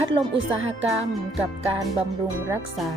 พัดลมอุตสาหกรรม กับการบำรุงรักษา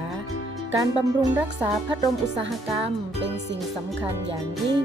การบำรุงรักษาพัดลมอุตสาหกรรม เป็นสิ่งสำคัญอย่างยิ่ง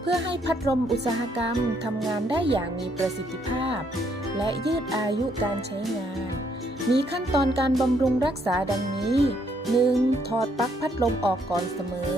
เพื่อให้พัดลมอุตสาหกรรมทำงานได้อย่างมีประสิทธิภาพ และยืดอายุการใช้งาน มีขั้นตอนการบำรุงรักษาดังนี้ 1. ถอดปลั๊กพัดลมออกก่อนเสมอ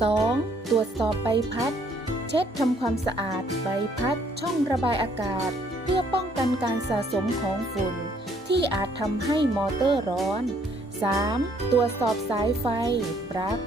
2. ตรวจสอบใบพัด เช็ดทำความสะอาดใบพัดช่องระบายอากาศ เพื่อป้องกันการสะสมของฝุ่น ที่อาจทำให้มอเตอร์ร้อน 3. ตรวจสอบสายไฟ ปลั๊ก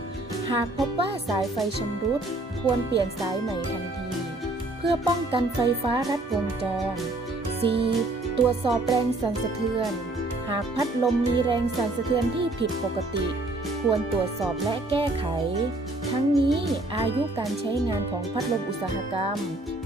หากพบว่าสายไฟชำรุด ควรเปลี่ยนสายใหม่ทันที เพื่อป้องกันไฟฟ้ารัดวงจร 4. ตรวจสอบแรงสั่นสะเทือน หากพัดลมมีแรงสั่นสะเทือนที่ผิดปกติ ควรตรวจสอบและแก้ไข ทั้งนี้อายุการใช้งานของพัดลมอุตสาหกรรม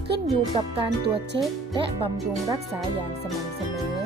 ขึ้นอยู่กับการตรวจเช็ค และบำรุงรักษาอย่างสม่ำเสมอ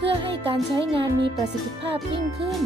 เพื่อให้การใช้งานมีประสิทธิภาพยิ่งขึ้น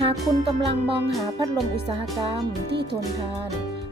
หากคุณกำลังมองหาพัดลมอุตสาหกรรมที่ทนทาน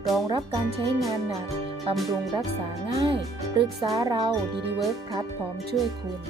รองรับการใช้งานหนักบำรุงรักษาง่าย ปรึกษาเราดีดีเวิร์กพลัดพร้อมช่วยคุณ